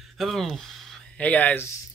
Hey guys,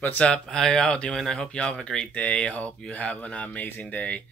what's up? How y'all doing? I hope y'all have a great day. I hope you have an amazing day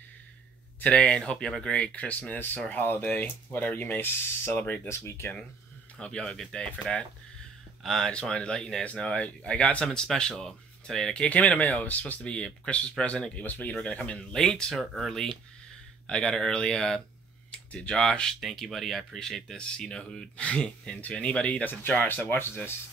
today, and hope you have a great Christmas or holiday, whatever you may celebrate this weekend. Hope you have a good day for that. Uh, I just wanted to let you guys know I, I got something special today. It came in the mail. It was supposed to be a Christmas present. It was either going to come in late or early. I got it early. Uh, to Josh, thank you, buddy. I appreciate this. You know who, and to anybody that's a Josh that watches this,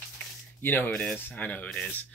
you know who it is. I know who it is.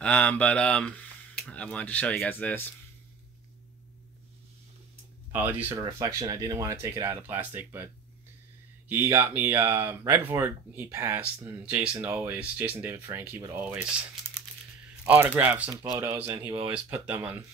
Um, but um, I wanted to show you guys this. Apologies for the reflection. I didn't want to take it out of plastic, but he got me uh, right before he passed. And Jason always, Jason David Frank, he would always autograph some photos, and he would always put them on.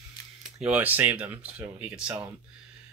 He would always saved them so he could sell them.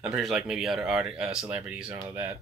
I'm pretty sure like maybe other art, uh, celebrities and all of that.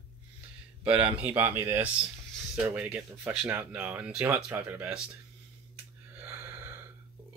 But um, he bought me this. Is there a way to get the reflection out? No. And you know what? It's probably for the best.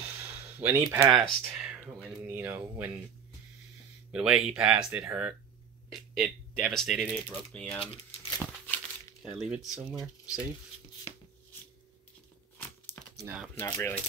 When he passed, when, you know, when the way he passed, it hurt. It devastated me. It broke me. Um, can I leave it somewhere safe? No, not really.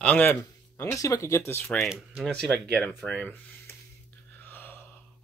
I'm gonna, I'm gonna see if I can get this frame. I'm gonna see if I can get him frame.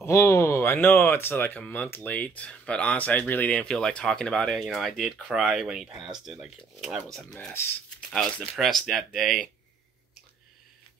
Oh, I know it's like a month late, but honestly, I really didn't feel like talking about it. You know, I did cry when he passed it. Like, I was a mess. I was depressed that day.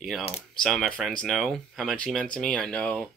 You know, some of my friends know how much he meant to me. I know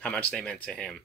how much they meant to him.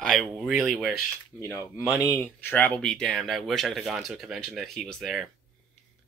I really wish, you know, money, travel be damned. I wish I could have gone to a convention that he was there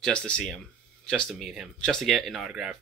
just to see him, just to meet him, just to get an autograph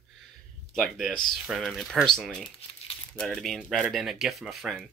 like this from him and personally rather than being rather than a gift from a friend.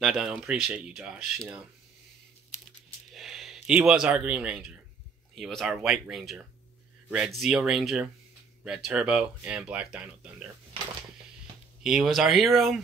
Not that I don't appreciate you, Josh. You know, he was our Green Ranger. He was our White Ranger, Red Zeo Ranger, Red Turbo, and Black Dino Thunder. He was our hero.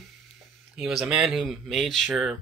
He was a man who made sure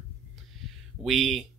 we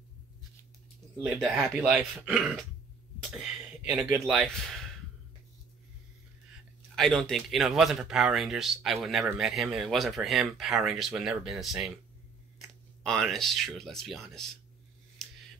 lived a happy life and a good life I don't think you know if it wasn't for Power Rangers, I would never met him. If it wasn't for him, Power Rangers would never been the same. Honest truth, let's be honest.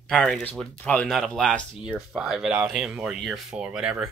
Power Rangers would probably not have lasted year five without him, or year four, whatever.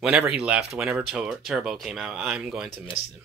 Whenever he left, whenever Tur- Turbo came out, I'm going to miss him.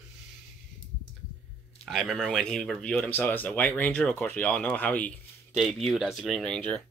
I remember when he revealed himself as the White Ranger. Of course, we all know how he debuted as the Green Ranger.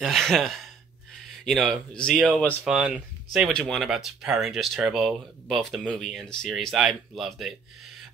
you know, Zeo was fun say what you want about Power Rangers Turbo, both the movie and the series. I loved it.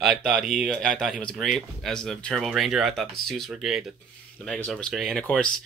I thought he, I thought he was great as the Turbo Ranger. I thought the suits were great. The, the Megazord was great, and of course,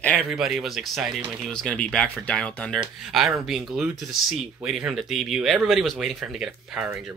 everybody was excited when he was going to be back for Dino Thunder. I remember being glued to the seat, waiting for him to debut. Everybody was waiting for him to get a Power Ranger.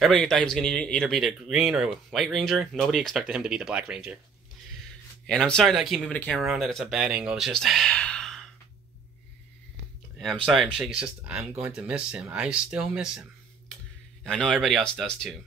Everybody thought he was going to either be the Green or White Ranger. Nobody expected him to be the Black Ranger. And I'm sorry that I keep moving the camera around. That it's a bad angle. It's just. And I'm sorry, I'm shaking. It's just I'm going to miss him. I still miss him. And I know everybody else does too.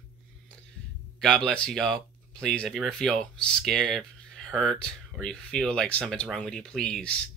God bless you all. Please, if you ever feel scared, hurt, or you feel like something's wrong with you, please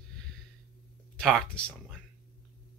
talk to someone.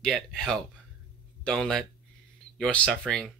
Get help. Don't let your suffering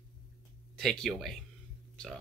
take you away. So,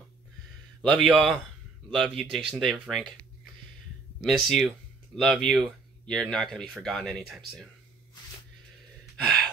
love you all. Love you, Jason David Frank. Miss you. Love you. You're not going to be forgotten anytime soon.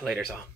Later's all.